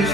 days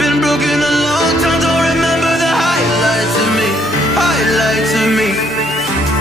Been broken a long time, don't remember the highlights of me Highlights of me.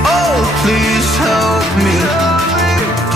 Oh, please help me.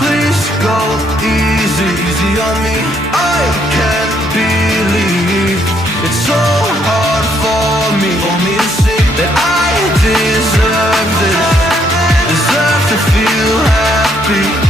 Please go easy, easy on me. I can't believe It's so hard for me For me to see that I deserve this Deserve to feel happy.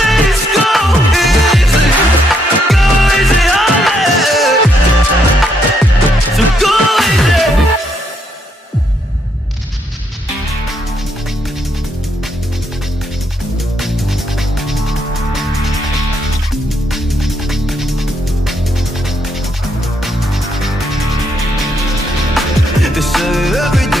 every day